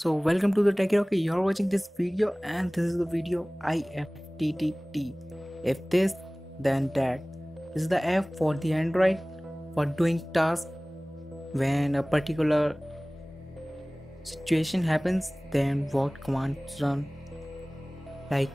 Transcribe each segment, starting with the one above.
So welcome to the Techy Roque, you're watching this video and this is the video IFTTT. If this, then that. This is the app for the Android for doing tasks when a particular situation happens then what commands run like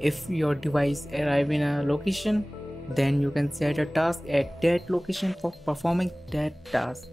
if your device arrive in a location then you can set a task at that location for performing that task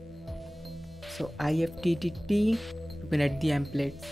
so IFTTT at the templates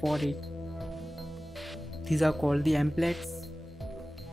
for it. These are called the templates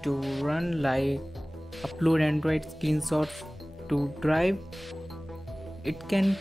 to run like upload android screenshots to drive. It can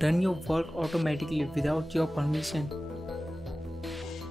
done your work automatically without your permission.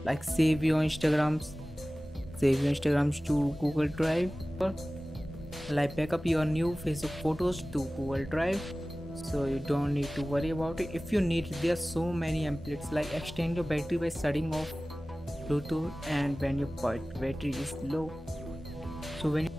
Like save your instagrams save your instagrams to google drive. Like backup your new facebook photos to google drive so you don't need to worry about it. If you need there are so many templates like extend your battery by shutting off bluetooth and when your battery is low. So when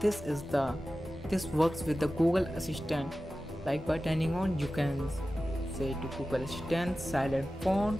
this is the this works with the Google Assistant. Like by turning on, you can say to Google Assistant silent phone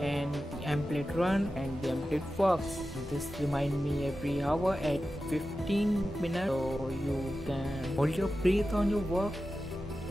and the template run and the template works. This remind me every hour at 15 minutes. So you can hold your breath on your work.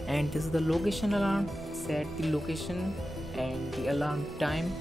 And this is the location alarm. Set the location and the alarm time.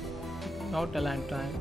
Not alarm time.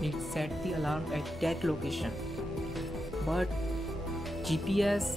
Need set the alarm at that location. But GPS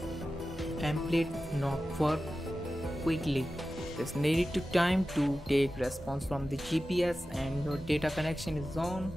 template not work quickly. There's needed to time to take response from the GPS and your data connection is on.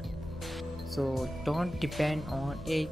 So don't depend on it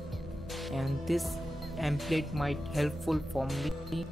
and this template might helpful for me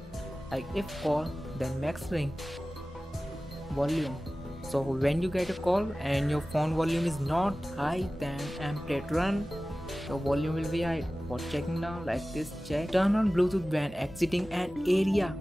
like if call then max ring volume so when you get a call and your phone volume is not high then template run the volume will be high. For checking now like this check. Turn on bluetooth when exiting an area.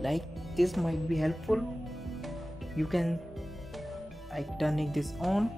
Like this might be helpful. You can like turning this on.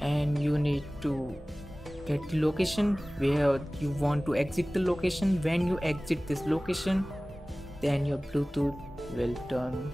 And you need to get the location where you want to exit the location. When you exit this location then your bluetooth will turn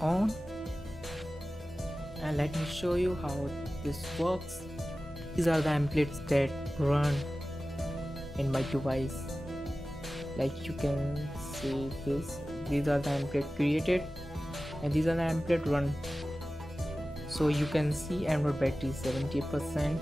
on and let me show you how this works. These are the templates that run in my device. Like you can see this. These are the template created and these are the template run. So you can see android battery 70 percent.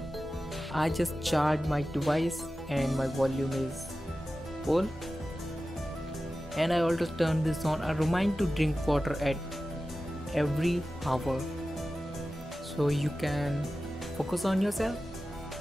I just charge my device and my volume is full. And i also turn this on. I remind to drink water at every hour so you can focus on yourself.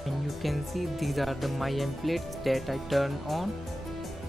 And you can see these are the my templates that I turn on.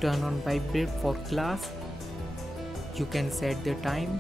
Turn on vibrate for class. You can set the time.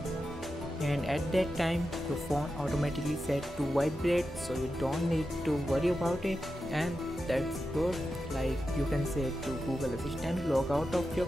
And at that time your phone automatically set to vibrate so you don't need to worry about it. And that's good. Like you can say to google assistant log out of your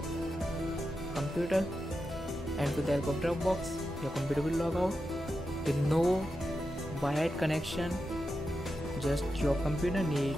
computer. And with the help of dropbox your computer will log out with no wired connection. Just your computer need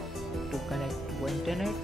to connect to internet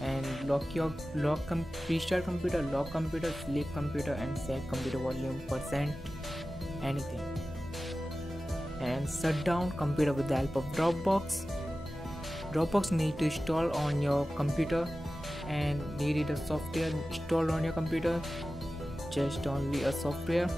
and lock your lock com restart computer lock computer sleep computer and set computer volume percent anything. And shut down computer with the help of dropbox. Dropbox need to install on your computer and needed a software installed on your computer just only a software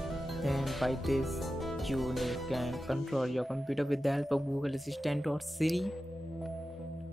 then by this you can control your computer with the help of Google Assistant or Siri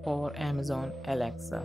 or Amazon Alexa.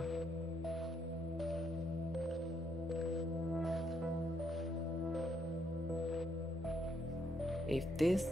If this,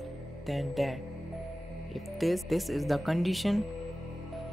then that. If this, this is the condition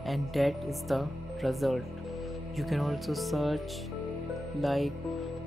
and that is the result. You can also search like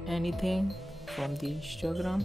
anything from the Instagram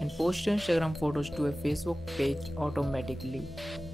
and post your Instagram photos to a Facebook page automatically.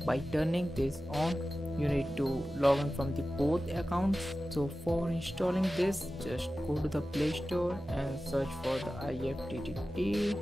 By turning this on, you need to log in from the both accounts. So for installing this, just go to the Play Store and search for the IFTTT.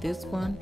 This one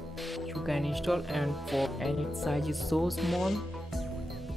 you can install and for and its size is so small.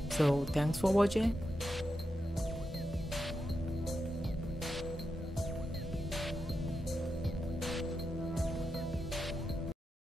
So thanks for watching.